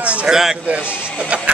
Let's turn Zach. to this.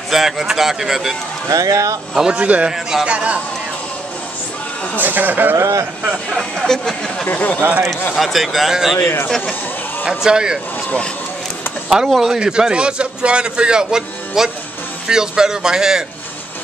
Zach, let's document it. Hang out. How much is there? Hands Make that up Nice. I'll take that. Thank Oh, you. yeah. I tell you, I don't want to leave you it's a penny. toss up trying to figure out what what feels better in my hand.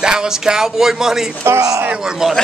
Dallas Cowboy money or ah. Steeler money?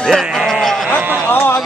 Oh,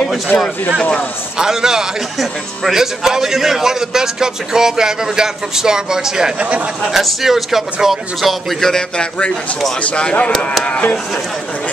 I get to Ravens jersey tomorrow. I don't know. I, It's pretty. this is probably going to be one of the best cups of coffee I've ever gotten from Starbucks yet. That Steelers cup of coffee was awfully good after that Ravens loss. I mean,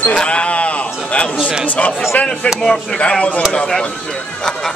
Wow. That was tough. You benefit more from the That was a Cowboys, tough that's one. for sure.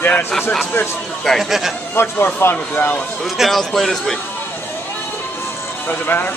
Yeah, it's, it's, it's, it's Thank you. much more fun with Dallas. Who does Dallas play this week? Does it matter?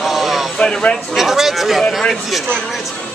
Uh, play the Redskins. The Redskins. Play the Redskins. Destroy the Redskins.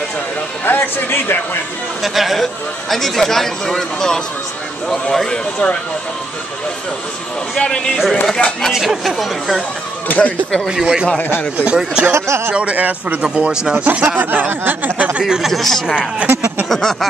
That's all right. I actually need that win. I need the Giant lose loss. One more beer. That's all right, Mark. We got an easy one. We got the Eagles. He's filming you waiting. For Joe, to, ask for the divorce now. She's had enough. And for you to just snap.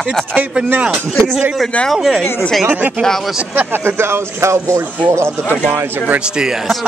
It's taping now. It's taping now? Yeah, it's taping. The Dallas, the Dallas Cowboys brought on the demise of Rich Diaz.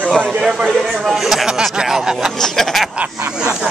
Everybody get everybody get in, Ron. Dallas Cowboys. Gracias.